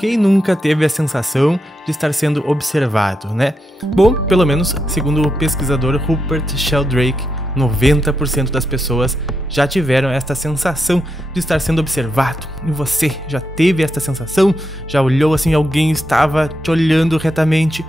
Quem nunca teve a sensação de estar sendo observado, né? Bom, pelo menos segundo o pesquisador Rupert Sheldrake, 90% das pessoas já tiveram esta sensação de estar sendo observado. E você já teve esta sensação? Já olhou assim, alguém estava te olhando retamente?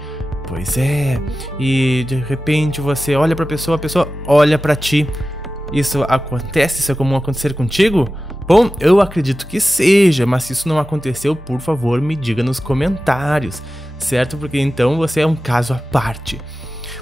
Pois é. E de repente você olha para a pessoa, a pessoa olha para ti. Isso acontece? Isso é comum acontecer contigo? Bom, eu acredito que seja, mas se isso não aconteceu, por favor, me diga nos comentários, certo? Porque então você é um caso à parte.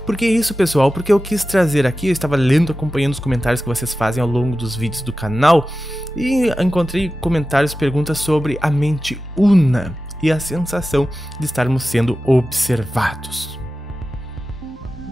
Por que isso, pessoal? Porque eu quis trazer aqui, eu estava lendo, acompanhando os comentários que vocês fazem ao longo dos vídeos do canal e encontrei comentários, perguntas sobre a mente una e a sensação de estarmos sendo observados.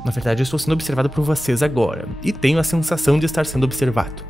Na verdade, eu estou sendo observado por vocês agora e tenho a sensação de estar sendo observado.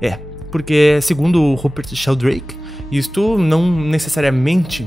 É, porque, segundo Rupert Sheldrake, isto não necessariamente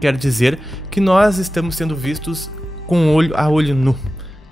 quer dizer que nós estamos sendo vistos com olho a olho nu.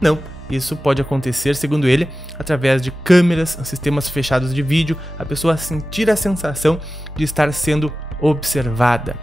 Não, isso pode acontecer, segundo ele, através de câmeras, sistemas fechados de vídeo, a pessoa sentir a sensação de estar sendo observada.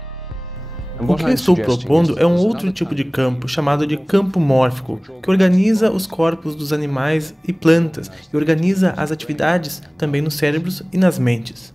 O que eu estou propondo é um outro tipo de campo, chamado de campo mórfico, que organiza os corpos dos animais e plantas e organiza as atividades também nos cérebros e nas mentes.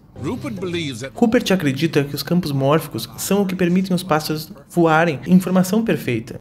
Rupert acredita que os campos mórficos são o que permitem os pássaros voarem em formação perfeita,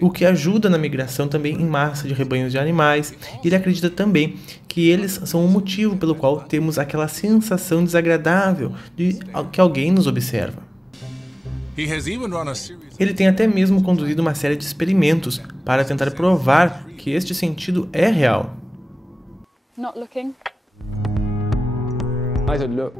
o que ajuda na migração também em massa de rebanhos de animais. Ele acredita também que eles são o motivo pelo qual temos aquela sensação desagradável de que alguém nos observa. Ele tem até mesmo conduzido uma série de experimentos para tentar provar que este sentido é real.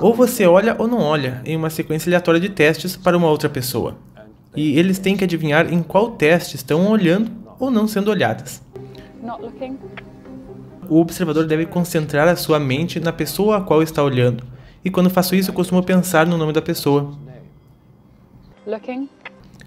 Ou você olha ou não olha em uma sequência aleatória de testes para uma outra pessoa. E eles têm que adivinhar em qual teste estão olhando ou não sendo olhadas. O observador deve concentrar a sua mente na pessoa a qual está olhando. E quando faço isso, eu costumo pensar no nome da pessoa. Looking.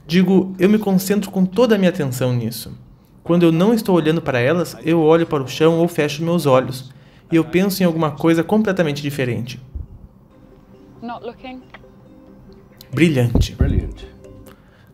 Digo, eu me concentro com toda a minha atenção nisso. Quando eu não estou olhando para elas, eu olho para o chão ou fecho meus olhos. E eu penso em alguma coisa completamente diferente. Not looking. Brilhante. Brilliant.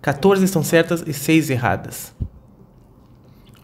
14 estão certas e 6 erradas.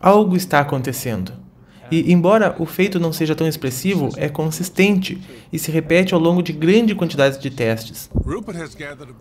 Algo está acontecendo. E, embora o feito não seja tão expressivo, é consistente e se repete ao longo de grande quantidade de testes.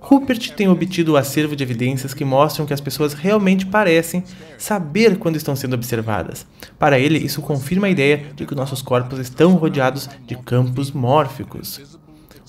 Rupert tem obtido o acervo de evidências que mostram que as pessoas realmente parecem saber quando estão sendo observadas. Para ele, isso confirma a ideia de que nossos corpos estão rodeados de campos mórficos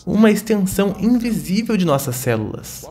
uma extensão invisível de nossas células.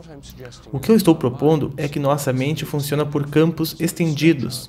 O que eu estou propondo é que nossa mente funciona por campos estendidos,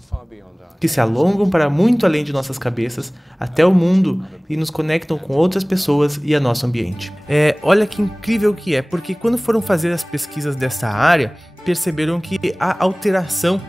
que se alongam para muito além de nossas cabeças, até o mundo e nos conectam com outras pessoas e a nosso ambiente. É, olha que incrível que é, porque quando foram fazer as pesquisas dessa área, perceberam que há alteração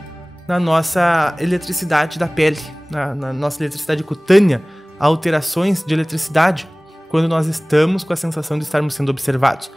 na nossa eletricidade da pele, na, na nossa eletricidade cutânea, há alterações de eletricidade quando nós estamos com a sensação de estarmos sendo observados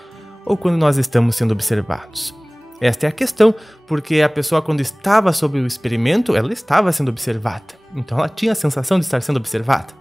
ou quando nós estamos sendo observados. Esta é a questão, porque a pessoa, quando estava sob o experimento, ela estava sendo observada. Então ela tinha a sensação de estar sendo observada.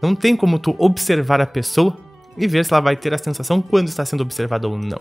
Não tem como tu observar a pessoa e ver se ela vai ter a sensação quando está sendo observada ou não.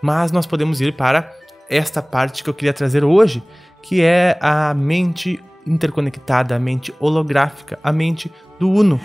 Mas nós podemos ir para esta parte que eu queria trazer hoje, que é a mente interconectada, a mente holográfica, a mente do Uno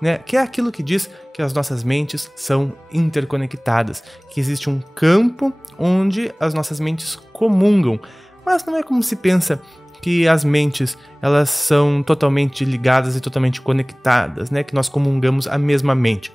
né? Que é aquilo que diz que as nossas mentes são interconectadas, que existe um campo onde as nossas mentes comungam. Mas não é como se pensa que as mentes elas são totalmente ligadas e totalmente conectadas, né? Que nós comungamos a mesma mente.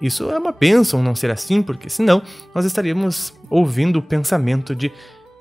Isso é uma bênção não ser assim, porque senão nós estaríamos ouvindo o pensamento de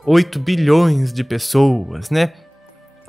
8 bilhões de pessoas, né?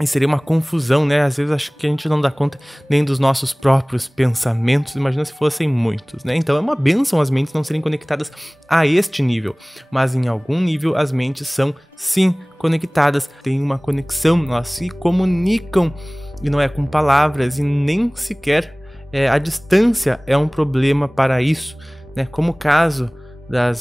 E seria uma confusão, né? Às vezes acho que a gente não dá conta nem dos nossos próprios pensamentos, imagina se fossem muitos, né? Então é uma benção as mentes não serem conectadas a este nível, mas em algum nível as mentes são sim conectadas, têm uma conexão, elas se comunicam e não é com palavras e nem sequer é, a distância é um problema para isso, né? Como o caso das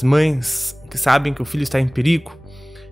mães que sabem que o filho está em perigo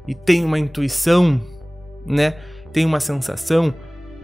e tem uma intuição, né? Tem uma sensação,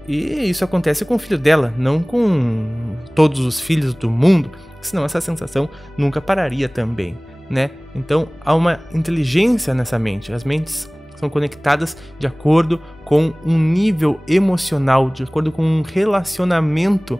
e isso acontece com o filho dela, não com todos os filhos do mundo, senão essa sensação nunca pararia também. né? Então há uma inteligência nessa mente. As mentes são conectadas de acordo com um nível emocional, de acordo com um relacionamento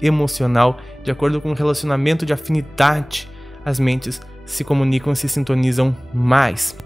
emocional, de acordo com um relacionamento de afinidade. As mentes se comunicam, se sintonizam mais,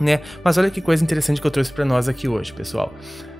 né? Mas olha que coisa interessante que eu trouxe para nós aqui hoje, pessoal.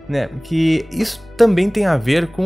Né, que isso também tem a ver com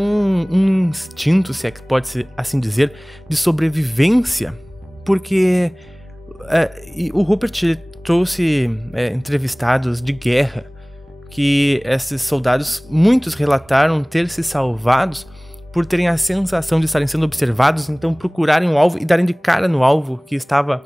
um instinto, se é que pode ser assim dizer, de sobrevivência, porque é, o Rupert trouxe é, entrevistados de guerra que esses soldados, muitos relataram ter se salvados por terem a sensação de estarem sendo observados, então procurarem o alvo e darem de cara no alvo que estava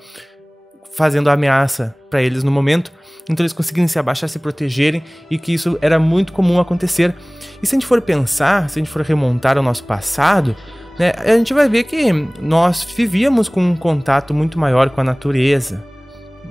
fazendo ameaça para eles no momento. Então eles conseguirem se abaixar, se protegerem e que isso era muito comum acontecer. E se a gente for pensar, se a gente for remontar ao nosso passado, né, a gente vai ver que nós vivíamos com um contato muito maior com a natureza.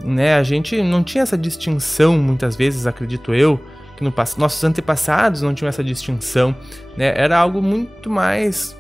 Né? A gente não tinha essa distinção muitas vezes, acredito eu, que no nossos antepassados não tinham essa distinção, né? Era algo muito mais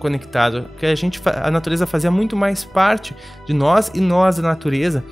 conectado, que a gente a natureza fazia muito mais parte de nós e nós da natureza,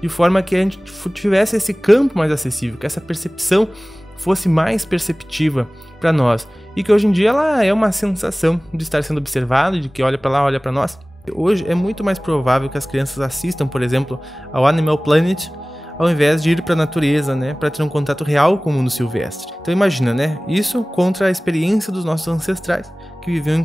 de forma que a gente tivesse esse campo mais acessível, que essa percepção fosse mais perceptiva para nós e que hoje em dia ela é uma sensação de estar sendo observado, de que olha para lá, olha para nós. Hoje é muito mais provável que as crianças assistam, por exemplo, ao Animal Planet ao invés de ir para a natureza, né, para ter um contato real com o mundo silvestre. Então imagina, né, isso contra a experiência dos nossos ancestrais, que viviam em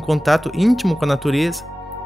contato íntimo com a natureza,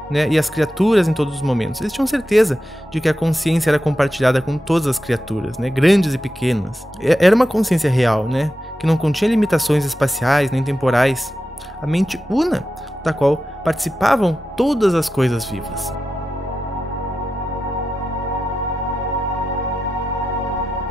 né, e as criaturas em todos os momentos. Eles tinham certeza de que a consciência era compartilhada com todas as criaturas, né, grandes e pequenas. Era uma consciência real, né, que não continha limitações espaciais nem temporais. A mente una, da qual participavam todas as coisas vivas.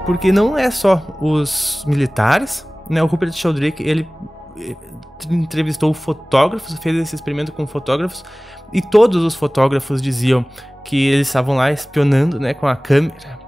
Porque não é só os militares, né? O Rupert Sheldrake, ele eh, entrevistou fotógrafos, fez esse experimento com fotógrafos, e todos os fotógrafos diziam que eles estavam lá espionando, né, com a câmera,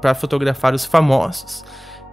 para fotografar os famosos,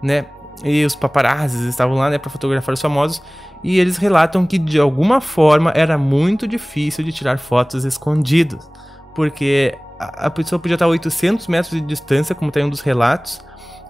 né? E os paparazzis estavam lá, né, para fotografar os famosos, e eles relatam que de alguma forma era muito difícil de tirar fotos escondidas, porque a, pessoa podia estar a 800 metros de distância, como tem um dos relatos,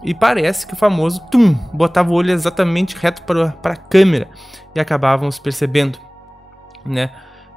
e parece que o famoso tum botava o olho exatamente reto para, a câmera e acabávamos percebendo, né?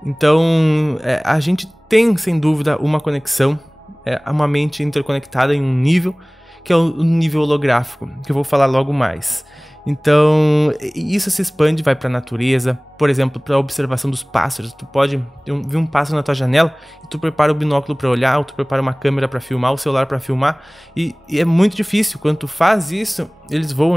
Então é, a gente tem sem dúvida uma conexão, é, uma mente interconectada em um nível que é o nível holográfico, que eu vou falar logo mais. Então, isso se expande, vai para a natureza, por exemplo, para a observação dos pássaros. Tu pode ver um pássaro na tua janela e tu prepara o binóculo para olhar, ou tu prepara uma câmera para filmar, o celular para filmar, e, e, é muito difícil. Quando tu faz isso, eles voam,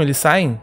eles saem,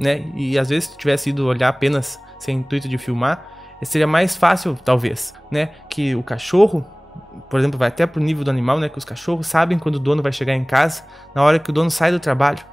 né? E às vezes se tu tivesse ido olhar apenas sem intuito de filmar, seria mais fácil, talvez, né? Que o cachorro, por exemplo, vai até pro nível do animal, né? Que os cachorros sabem quando o dono vai chegar em casa, na hora que o dono sai do trabalho.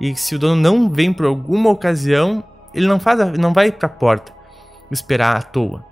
E se o dono não vem por alguma ocasião, ele não faz, a, não vai para a porta esperar à toa.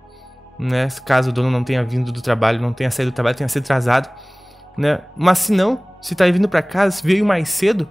Né? Caso o dono não tenha vindo do trabalho, não tenha saído do trabalho, tenha sido atrasado, né? Mas se não, se tá vindo para casa, se veio mais cedo,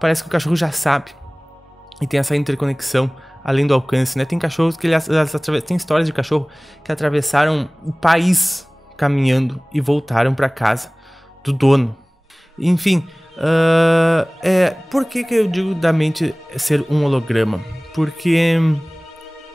parece que o cachorro já sabe. E tem essa interconexão além do alcance, né? Tem cachorros que eles, tem histórias de cachorro que atravessaram o país caminhando e voltaram para casa do dono. Enfim, Uh, é, por que, que eu digo da mente ser um holograma? Porque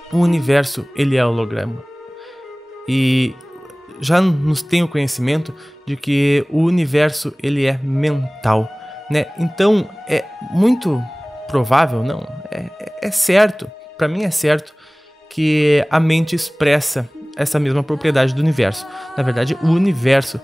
o universo ele é holograma. E já nos tem o conhecimento de que o universo ele é mental, né? Então é muito provável, não, é, é certo, para mim é certo que a mente expressa essa mesma propriedade do universo. Na verdade, o universo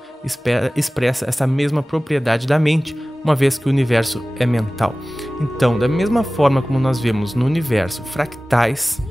expressa essa mesma propriedade da mente, uma vez que o universo é mental. Então, da mesma forma como nós vemos no universo fractais,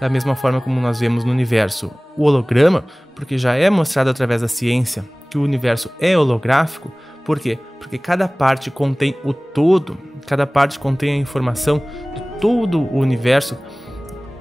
da mesma forma como nós vemos no universo o holograma, porque já é mostrado através da ciência que o universo é holográfico, por quê? Porque cada parte contém o todo, cada parte contém a informação de todo o universo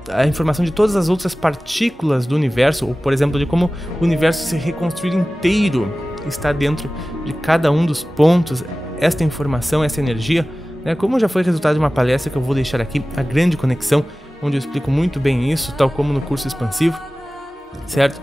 a informação de todas as outras partículas do universo, ou por exemplo, de como o universo se reconstruir inteiro está dentro de cada um dos pontos, esta informação, essa energia, né, como já foi resultado de uma palestra que eu vou deixar aqui, a grande conexão, onde eu explico muito bem isso, tal como no curso expansivo, certo?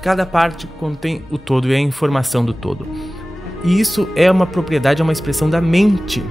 Cada parte contém o todo e a informação do todo. E isso é uma propriedade, é uma expressão da mente.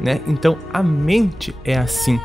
Né? Então a mente é assim.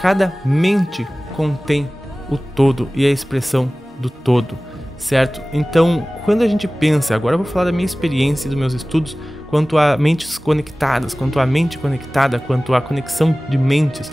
Cada mente contém o todo e a expressão do todo, certo? Então, quando a gente pensa, agora eu vou falar da minha experiência e dos meus estudos quanto a mentes conectadas, quanto a mente conectada, quanto a conexão de mentes,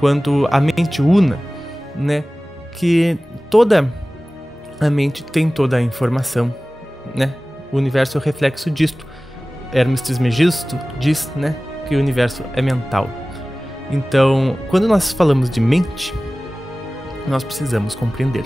quanto a mente una, né? Que toda a mente tem toda a informação, né? O universo é o reflexo disto. Hermes Trismegisto diz, né, que o universo é mental. Então, quando nós falamos de mente, nós precisamos compreender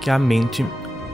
que a mente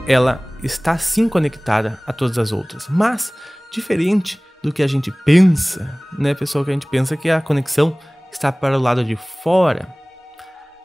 ela está sim conectada a todas as outras, mas diferente do que a gente pensa, né, pessoal, que a gente pensa que a conexão está para o lado de fora.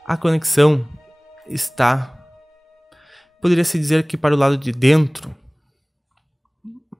A conexão está poderia se dizer que para o lado de dentro.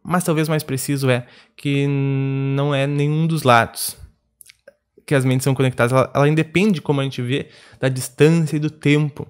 Mas talvez mais preciso é que não é nenhum dos lados que as mentes são conectadas. Ela, ela independe, como a gente vê, da distância e do tempo.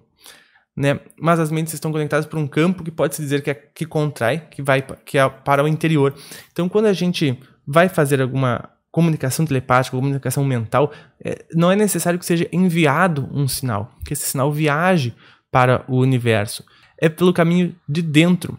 Né? Mas as mentes estão conectadas por um campo que pode se dizer que, é, que contrai, que vai que é para o interior. Então, quando a gente vai fazer alguma comunicação telepática, comunicação mental, é, não é necessário que seja enviado um sinal, que esse sinal viaje para o universo. É pelo caminho de dentro,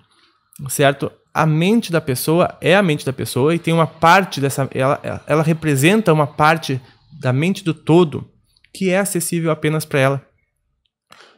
certo? A mente da pessoa é a mente da pessoa e tem uma parte dessa. Ela, ela representa uma parte da mente do todo que é acessível apenas para ela.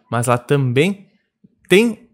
Mas ela também tem,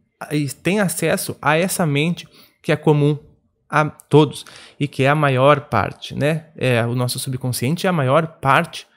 tem acesso a essa mente que é comum a todos e que é a maior parte, né? É, o nosso subconsciente é a maior parte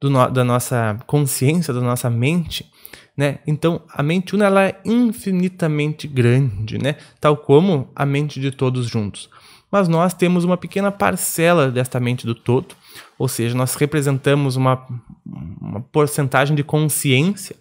do no, da nossa consciência, da nossa mente, né? Então, a mente una ela é infinitamente grande, né? Tal como a mente de todos juntos. Mas nós temos uma pequena parcela desta mente do todo, ou seja, nós representamos uma, uma porcentagem de consciência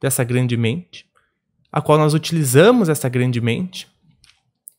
dessa grande mente, a qual nós utilizamos essa grande mente,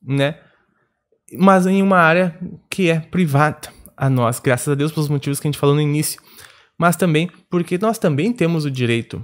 né? Mas em uma área que é privada a nós, graças a Deus pelos motivos que a gente falou no início, mas também porque nós também temos o direito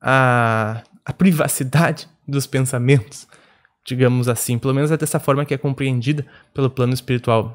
à, à privacidade dos pensamentos, digamos assim, pelo menos é dessa forma que é compreendida pelo plano espiritual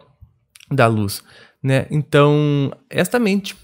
da luz, né? Então, esta mente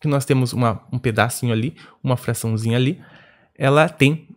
que nós temos uma, um pedacinho ali, uma fraçãozinha ali, ela tem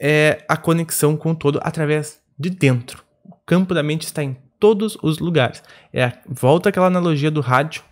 é, a conexão com o todo através de dentro. O campo da mente está em todos os lugares. É volta aquela analogia do rádio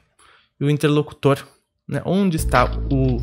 e o interlocutor. Né? Onde está o,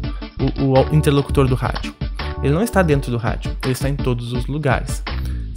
o, o interlocutor do rádio? Ele não está dentro do rádio, ele está em todos os lugares,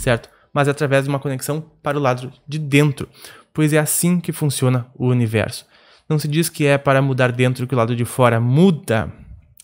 certo? Mas é através de uma conexão para o lado de dentro pois é assim que funciona o universo. Não se diz que é para mudar dentro que o lado de fora muda,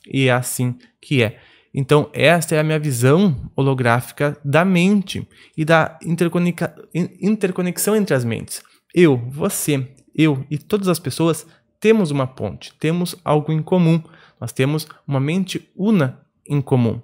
e é assim que é. Então, esta é a minha visão holográfica da mente e da interconexão entre as mentes. Eu, você, eu e todas as pessoas temos uma ponte, temos algo em comum, nós temos uma mente una em comum.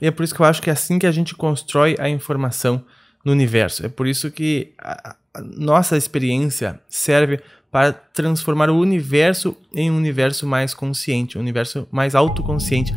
E é por isso que eu acho que é assim que a gente constrói a informação no universo. É por isso que a, a nossa experiência serve para transformar o universo em um universo mais consciente, um universo mais autoconsciente,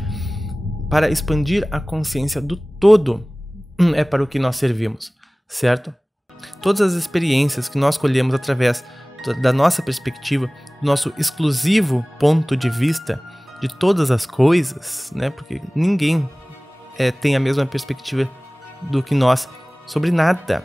para expandir a consciência do todo. Hum, é para o que nós servimos, certo? Todas as experiências que nós colhemos através da nossa perspectiva, do nosso exclusivo ponto de vista de todas as coisas, né? Porque ninguém é, tem a mesma perspectiva do que nós sobre nada,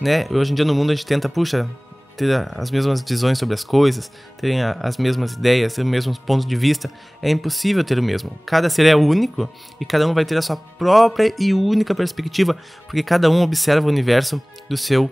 né? Hoje em dia no mundo a gente tenta, puxa, ter as mesmas visões sobre as coisas, terem as mesmas ideias, os mesmos pontos de vista, é impossível ter o mesmo. Cada ser é único e cada um vai ter a sua própria e única perspectiva, porque cada um observa o universo do seu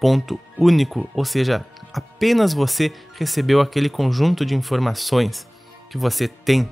ponto único, ou seja, apenas você recebeu aquele conjunto de informações que você tem,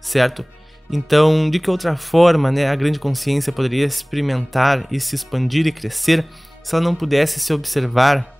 certo? Então, de que outra forma né, a grande consciência poderia experimentar e se expandir e crescer se ela não pudesse se observar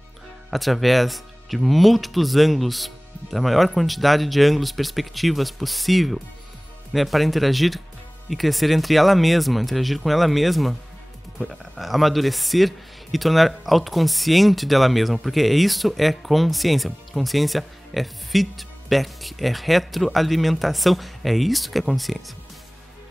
através de múltiplos ângulos, da maior quantidade de ângulos, perspectivas possível, né, para interagir e crescer entre ela mesma, interagir com ela mesma, amadurecer e tornar autoconsciente dela mesma, porque isso é consciência. Consciência é feedback, é retroalimentação, é isso que é consciência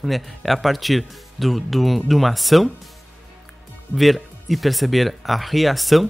né? É a partir do, do, de uma ação, ver e perceber a reação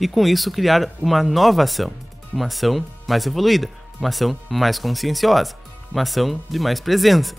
e com isso criar uma nova ação, uma ação mais evoluída, uma ação mais conscienciosa, uma ação de mais presença.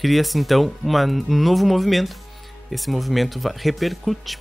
Cria-se então uma, um novo movimento. Esse movimento repercute,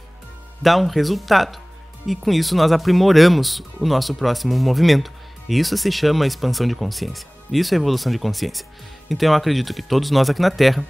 dá um resultado e com isso nós aprimoramos o nosso próximo movimento. E isso se chama expansão de consciência. Isso é evolução de consciência. Então eu acredito que todos nós aqui na Terra,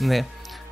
né,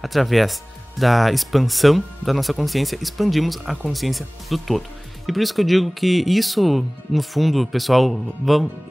através da expansão da nossa consciência, expandimos a consciência do todo. E por isso que eu digo que isso, no fundo, pessoal,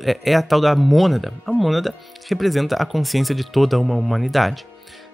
é, é a tal da mônada. A mônada representa a consciência de toda uma humanidade,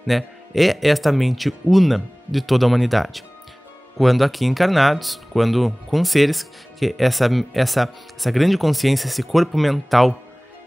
né? É esta mente una de toda a humanidade. Quando aqui encarnados, quando com seres, que essa, essa, essa grande consciência, esse corpo mental,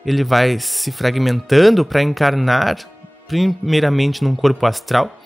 ele vai se fragmentando para encarnar primeiramente num corpo astral.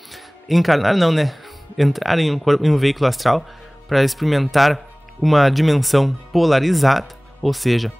Encarnar não, né? Entrar em um, corpo, em um veículo astral para experimentar uma dimensão polarizada, ou seja,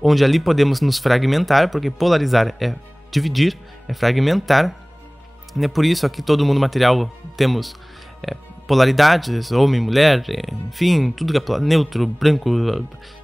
onde ali podemos nos fragmentar, porque polarizar é dividir, é fragmentar. Né? Por isso aqui todo mundo material temos é, polaridades, homem, mulher, é, enfim, tudo que é neutro, branco,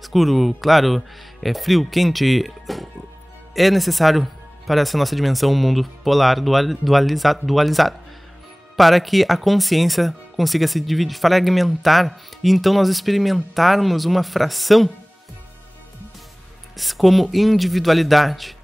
escuro, claro, é, frio, quente. É necessário para essa nossa dimensão um mundo polar, dualizado, dualizado para que a consciência consiga se dividir, fragmentar e então nós experimentarmos uma fração como individualidade,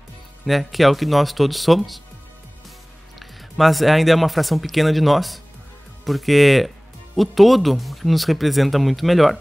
né, que é o que nós todos somos. Mas ainda é uma fração pequena de nós, porque o todo nos representa muito melhor,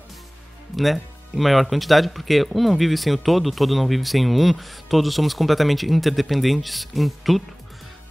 né? Em maior quantidade, porque um não vive sem o todo, o todo não vive sem o um, todos somos completamente interdependentes em tudo,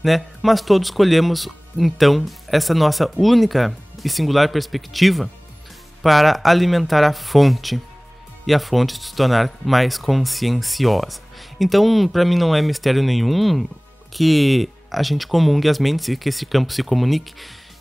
né? Mas todos escolhemos então essa nossa única e singular perspectiva para alimentar a fonte e a fonte se tornar mais conscienciosa. Então, para mim não é mistério nenhum que a gente comungue as mentes e que esse campo se comunique.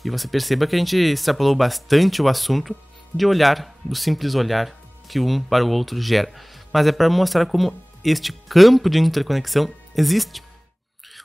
E você perceba que a gente extrapolou bastante o assunto de olhar, do simples olhar que um para o outro gera. Mas é para mostrar como este campo de interconexão existe.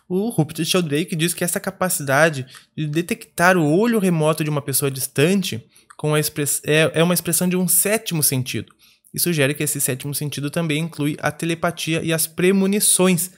O Rupert Sheldrake diz que essa capacidade de detectar o olho remoto de uma pessoa distante com express... é, é uma expressão de um sétimo sentido. E sugere que esse sétimo sentido também inclui a telepatia e as premonições.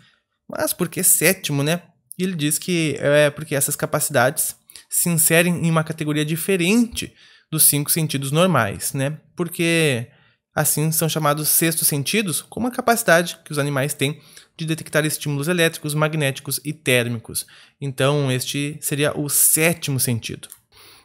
Mas por que sétimo, né? Ele diz que é porque essas capacidades se inserem em uma categoria diferente dos cinco sentidos normais, né? Porque assim são chamados sextos sentidos, como a capacidade que os animais têm de detectar estímulos elétricos, magnéticos e térmicos. Então, este seria o sétimo sentido.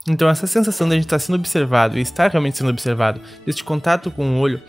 Então, essa sensação de a gente estar sendo observado e estar realmente sendo observado, deste contato com o olho,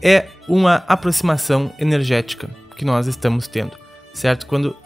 é uma aproximação energética que nós estamos tendo, certo? Quando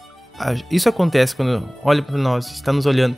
isso acontece, quando olha para nós, está nos olhando,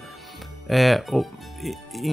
é,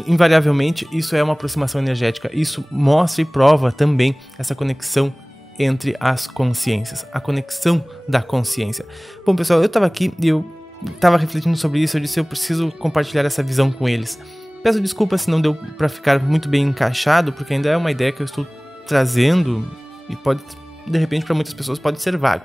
invariavelmente isso é uma aproximação energética. Isso mostra e prova também essa conexão entre as consciências, a conexão da consciência. Bom, pessoal, eu estava aqui e eu estava refletindo sobre isso, eu disse eu preciso compartilhar essa visão com eles. Peço desculpas se não deu para ficar muito bem encaixado, porque ainda é uma ideia que eu estou trazendo e pode, de repente, para muitas pessoas pode ser vago.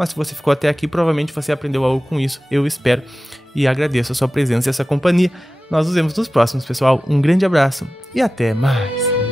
Mas se você ficou até aqui, provavelmente você aprendeu algo com isso, eu espero. E agradeço a sua presença e a sua companhia. Nós nos vemos nos próximos, pessoal. Um grande abraço e até mais.